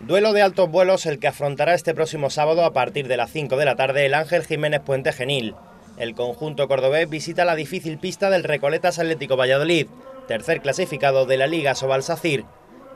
Duelo de altos vuelos el que afrontará este próximo sábado a partir de las 5 de la tarde el Ángel Jiménez Puente Genil. El conjunto cordobés visita la difícil pista del Recoletas Atlético Valladolid, tercer clasificado de la Liga Sobal Sacir.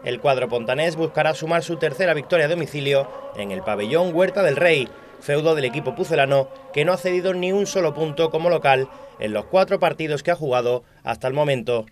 El cuadro pontanés buscará sumar su tercera victoria a domicilio en el pabellón Huerta del Rey, feudo del equipo pucelano que no ha cedido ni un solo punto como local en los cuatro partidos que ha jugado hasta el momento.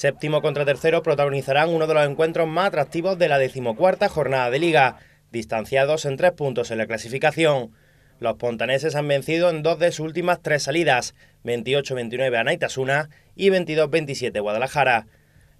Séptimo contra tercero protagonizarán uno de los encuentros más atractivos de la decimocuarta jornada de liga, distanciados en tres puntos en la clasificación. Los pontaneses han vencido en dos de sus últimas tres salidas, 28-29 a Naitasuna y 22-27 Guadalajara.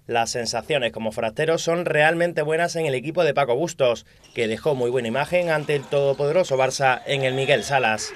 Las sensaciones como forasteros son realmente buenas en el equipo de Paco Bustos, que dejó muy buena imagen ante el todopoderoso Barça en el Miguel Salas.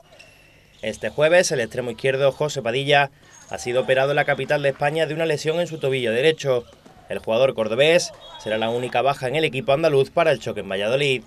Este jueves, el extremo izquierdo José Padilla ha sido operado en la capital de España de una lesión en su tobillo derecho. El jugador cordobés será la única baja en el equipo andaluz para el choque en Valladolid.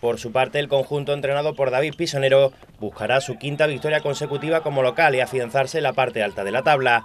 Por su parte, el conjunto entrenado por David Pisonero buscará su quinta victoria consecutiva como local y afianzarse en la parte alta de la tabla.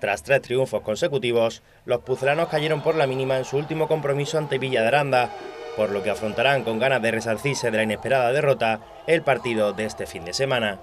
Tras tres triunfos consecutivos, los pucelanos cayeron por la mínima en su último compromiso ante Villa de Aranda, por lo que afrontarán con ganas de resarcirse de la inesperada derrota el partido de este fin de semana.